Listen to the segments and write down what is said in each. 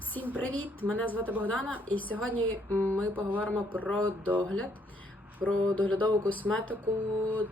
Всім привіт! Мене звати Богдана, і сьогодні ми поговоримо про догляд, про доглядову косметику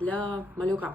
для малюка.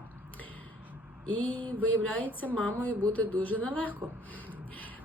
І виявляється, мамою бути дуже нелегко.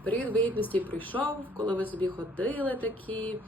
Період вагітності пройшов, коли ви собі ходили такі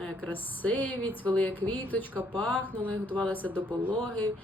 е, красиві, цвіли як квіточка, пахнули, готувалися до пологи.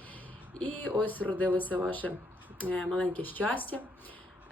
І ось родилося ваше е, маленьке щастя.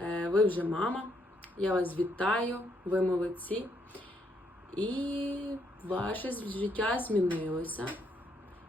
Е, Ви вже мама. Я вас вітаю, ви молодці. І ваше життя змінилося.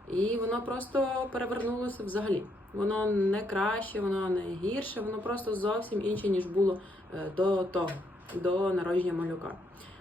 І воно просто перевернулося взагалі. Воно не краще, воно не гірше, воно просто зовсім інше, ніж було е, до того, до народження малюка.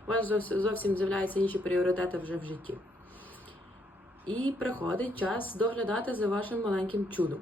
У вас зовсім, з'являються інші пріоритети вже в житті. І приходить час доглядати за вашим маленьким чудом.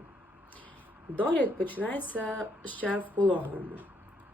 Догляд починається ще в пологовому.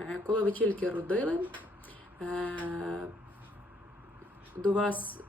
Е, Коли ви тільки родили, е, до вас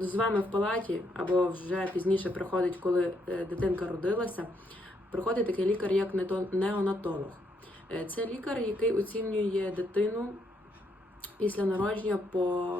з вами в палаті, або вже пізніше приходить, коли е, дитинка родилася, приходить такий лікар, як неонатолог. Це лікар, який оцінює дитину після народження по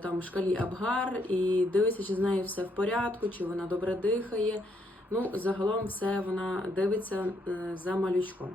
там, шкалі Абгар і дивиться, чи з нею все в порядку, чи вона добре дихає. Ну, загалом все вона дивиться за малючком.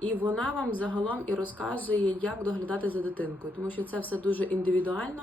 І вона вам загалом і розказує, як доглядати за дитинкою, тому що це все дуже індивідуально.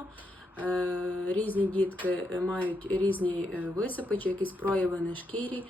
Е, Різні дітки мають різні е, висипи чи якісь прояви на шкірі,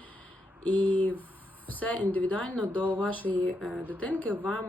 і все індивідуально до вашої е, дитинки вам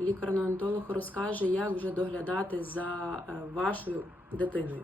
лікар-неонатолог розкаже, як вже доглядати за вашою дитиною.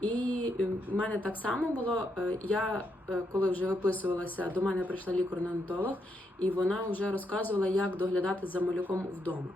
І е, в мене так само було. е, Я е, коли вже виписувалася, до мене прийшла лікар-неонатолог, і вона вже розказувала, як доглядати за малюком вдома.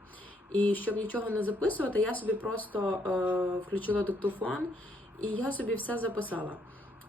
І щоб нічого не записувати, я собі просто е, включила диктофон і я собі все записала.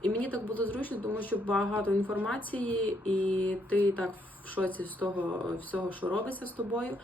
І мені так було зручно, тому що багато інформації, і ти так в шоці з того всього, що робиться з тобою.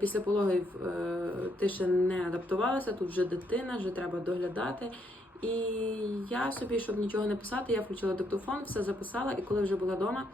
Після пологів е, ти ще не адаптувалася, тут вже дитина, вже треба доглядати. І я собі, щоб нічого не писати, я включила диктофон, все записала, і коли вже була вдома,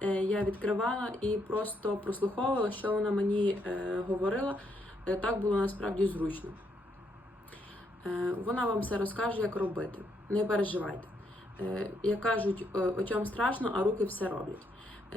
е, я відкривала і просто прослуховувала, що вона мені е, говорила. Е, Так було насправді зручно. Вона вам все розкаже, як робити. Не переживайте. Як кажуть, очам страшно, а руки все роблять.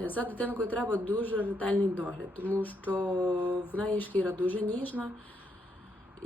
За дитинкою треба дуже ретельний догляд, тому що в неї шкіра дуже ніжна.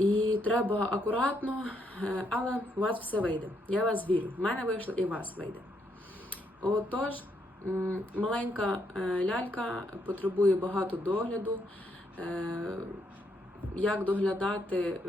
І треба акуратно, е, але у вас все вийде. Я вас вірю. В мене вийшло і у вас вийде. Отож, маленька е, лялька потребує багато догляду. Е, Як доглядати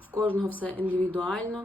в кожного все індивідуально,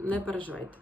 не переживайте.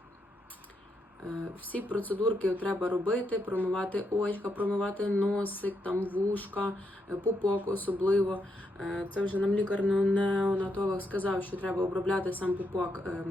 Е, Всі процедурки треба робити, промивати очка, промивати носик, там вушка, е, пупок особливо. Е, Це вже нам лікар-неонатолог сказав, що треба обробляти сам пупок е,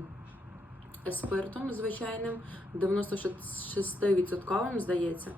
спиртом звичайним, 96% здається.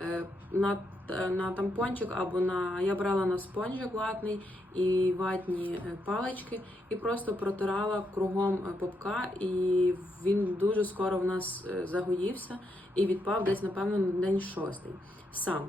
Е, На, е, на тампончик або на я брала на спонжик ватний і ватні е, палички, і просто протирала кругом попка, і він дуже скоро в нас загоївся і відпав десь, напевно, на день шостий. Сам.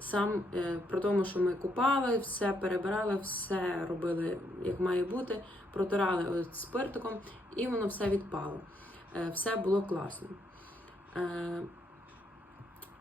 Сам про тому, що ми купали, все перебирали, все робили як має бути, протирали от спиртиком, і воно все відпало. Все було класно.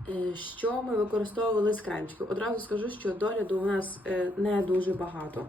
Е, Що ми використовували з кремчиків? Одразу скажу, що догляду у нас е, не дуже багато.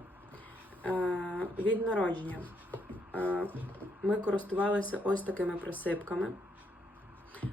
Е, Від народження ми користувалися ось такими присипками.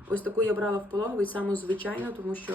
Ось таку я брала в пологовий саму звичайну, тому що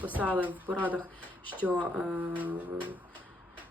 писали в порадах, що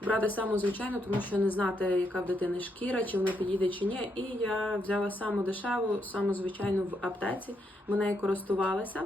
брати саму звичайну, тому що не знати, яка в дитини шкіра, чи вона підійде чи ні. І я взяла саму дешеву, саму звичайну в аптеці. Ми нею користувалися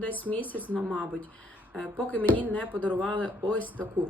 десь місяць, ну, мабуть, е, поки мені не подарували ось таку.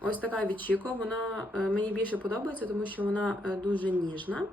Ось така від. Вона е, мені більше подобається, тому що вона е, дуже ніжна,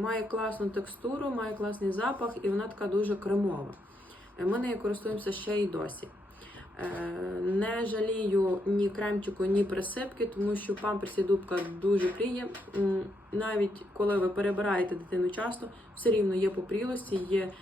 має класну текстуру, має класний запах і вона така дуже кремова. Ми нею користуємося ще й досі. Не жалію ні кремчику, ні присипки, тому що памперсі дубка дуже пріє. Навіть коли ви перебираєте дитину часто, все рівно є попрілості, є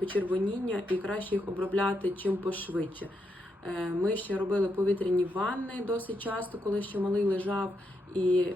почервоніння, і краще їх обробляти чим пошвидше. Е, Ми ще робили повітряні ванни досить часто, коли ще малий лежав і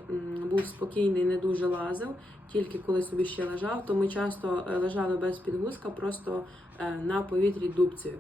був спокійний, не дуже лазив. Тільки коли собі ще лежав, то ми часто е, лежали без підгузка, просто е, на повітрі дубцею.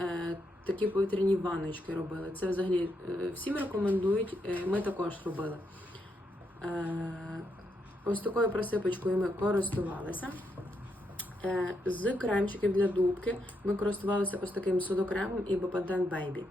Е, Такі повітряні ванночки робили. Це взагалі е, всім рекомендують. е, Ми також робили. Е, Ось такою присипочкою ми користувалися. Е, З кремчиків для дубки ми користувалися ось таким судокремом і Bepanthen Baby.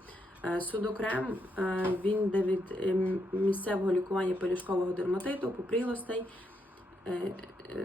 Е, Судокрем е, він йде від місцевого лікування пелюшкового дерматиту, попрілостей,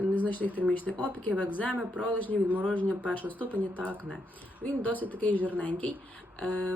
незначних термічних опіків, екземи, пролежні, відмороження першого ступеня та акне. Він досить такий жирненький,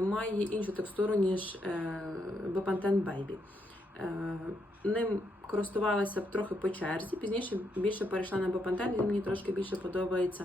має іншу текстуру, ніж Baby. Е, Ним користувалася трохи по черзі. Пізніше більше перейшла на Bepanthen, він мені трошки більше подобається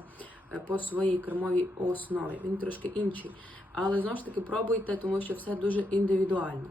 е, по своїй кермовій основі. Він трошки інший. Але знову ж таки пробуйте, тому що все дуже індивідуально.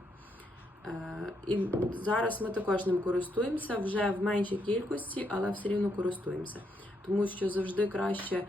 Е, І зараз ми також ним користуємося вже в меншій кількості, але все рівно користуємося. Тому що завжди краще е,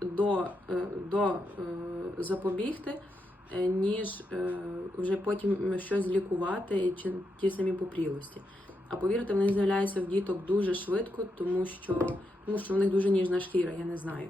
до, до запобігти, ніж е, вже потім щось лікувати чи ті самі попрілості. А повірте, вони з'являються в діток дуже швидко, тому що, тому що в них дуже ніжна шкіра, я не знаю.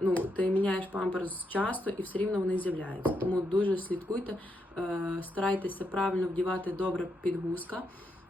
Ну, ти міняєш памперс часто і все рівно вони з'являються. Тому дуже слідкуйте, е, старайтеся правильно вдівати добре підгузка,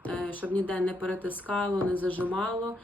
е, щоб ніде не перетискало, не зажимало.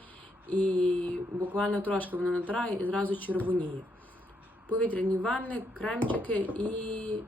І буквально трошки воно натирає і зразу червоніє. Повітряні ванни, кремчики і,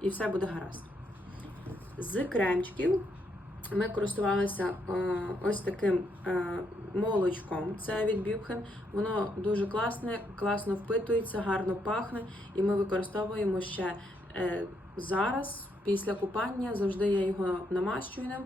і все буде гаразд. З кремчиків ми користувалися е, ось таким е, молочком. Це від Бюбхен. Воно дуже класне, класно впитується, гарно пахне, і ми використовуємо ще е, зараз, після купання, завжди я його намащую ним.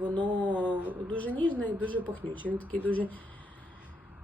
Воно дуже ніжне і дуже пахнюче. Він такий дуже.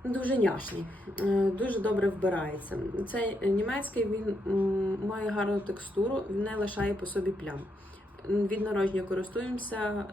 Дуже няшний, Е, дуже добре вбирається. Цей німецький він має гарну текстуру, він не лишає по собі плям. Від народження користуємося,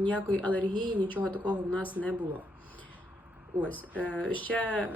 ніякої алергії, нічого такого в нас не було. Ось е, ще е,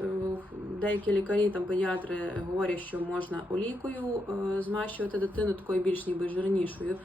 деякі лікарі, там педіатри говорять, що можна олійкою змащувати дитину такою більш ніби жирнішою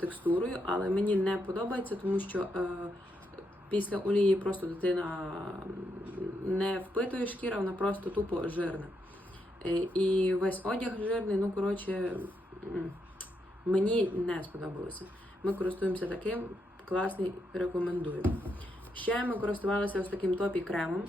текстурою, але мені не подобається, тому що після олії просто дитина не впитує шкіра, вона просто тупо жирна. Е, І весь одяг жирний, ну коротше, мені не сподобалося. Ми користуємося таким, класний, рекомендую. Ще ми користувалися ось таким топі кремом.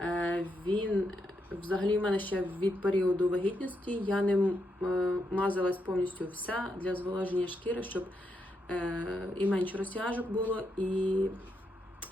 Е, Він взагалі в мене ще від періоду вагітності. Я ним е, мазалась повністю вся для зволоження шкіри, щоб і менше розтяжок було, і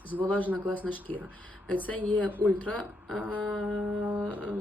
зволожена класна шкіра. Е, Це є ультра е,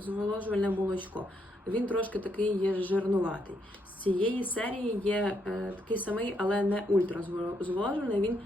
зволожувальне молочко. Він трошки такий є жирнуватий. З цієї серії є е, такий самий, але не ультра зволожувальний. Він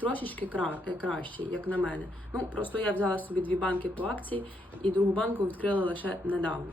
трошечки кра- кращий, як на мене. Ну просто я взяла собі дві банки по акції і другу банку відкрила лише недавно.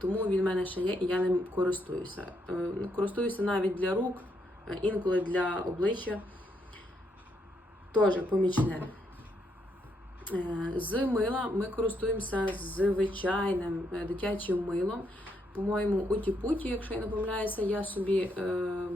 Тому він в мене ще є, і я ним користуюся. Е, Користуюся навіть для рук, інколи для обличчя. Теж помічне. Е, З мила ми користуємося звичайним е, дитячим милом. По-моєму, уті-путі, якщо я не помиляюся, я собі е,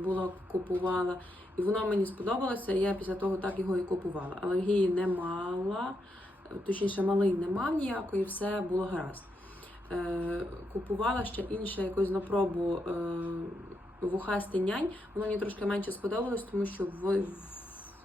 була купувала. І воно мені сподобалося, і я після того так його і купувала. Алергії не мала, точніше, малий не мав ніякої, все було гаразд. Купувала ще інше якось на пробу вухастий нянь. Воно мені трошки менше сподобалось, тому що в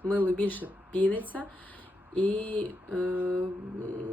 мило більше піниться і е,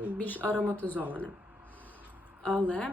більш ароматизоване. Але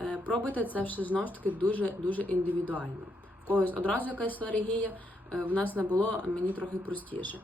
е, пробуйте це все знову ж таки дуже дуже індивідуально. В когось одразу якась алергія, е, в нас не було, мені трохи простіше.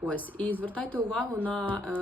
Ось, і звертайте увагу на е,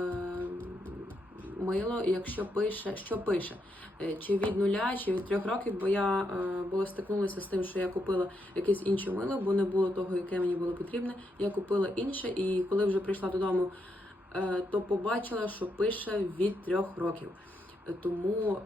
мило, якщо пише, що пише, Е, чи від нуля, чи від трьох років, бо я е, була стикнулася з тим, що я купила якесь інше мило, бо не було того, яке мені було потрібне. Я купила інше, і коли вже прийшла додому, е, то побачила, що пише від трьох років. Тому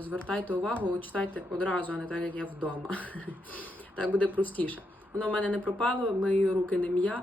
звертайте увагу, читайте одразу, а не так, як я вдома. Так буде простіше. Воно в мене не пропало, мої руки не м'я,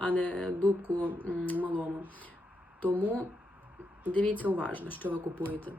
а не дубку малому. Тому дивіться уважно, що ви купуєте.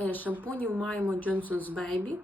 Е, Шампунів маємо Johnson's Baby.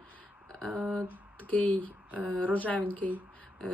Е, такий е, рожевенький.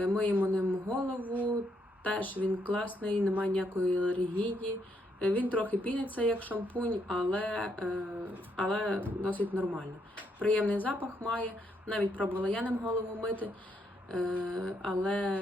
Миємо ним голову, теж він класний, немає ніякої алергії. Він трохи піниться як шампунь, але, але досить нормально. Приємний запах має. Навіть пробувала я ним голову мити, але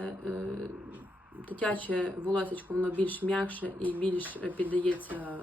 дитяче волосечко воно більш м'якше і більш піддається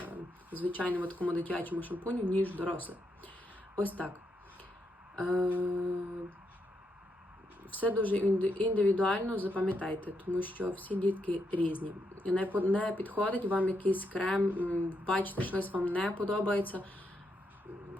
звичайному такому дитячому шампуню, ніж доросле. Ось так. Е, Все дуже індивідуально, запам'ятайте, тому що всі дітки різні. Не, підходить вам якийсь крем, бачите, щось вам не подобається.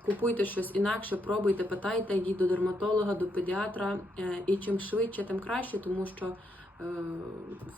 Купуйте щось інакше, пробуйте, питайте, йдіть до дерматолога, до педіатра. Е, І чим швидше, тим краще, тому що е,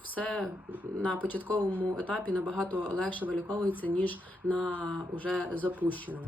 все на початковому етапі набагато легше виліковується, ніж на уже запущеному.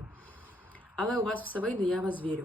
Але у вас все вийде, я вас вірю.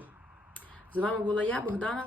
З вами була я, Богдана.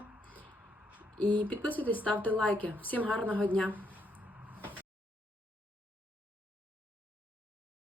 І підписуйтесь, ставте лайки. Всім гарного дня!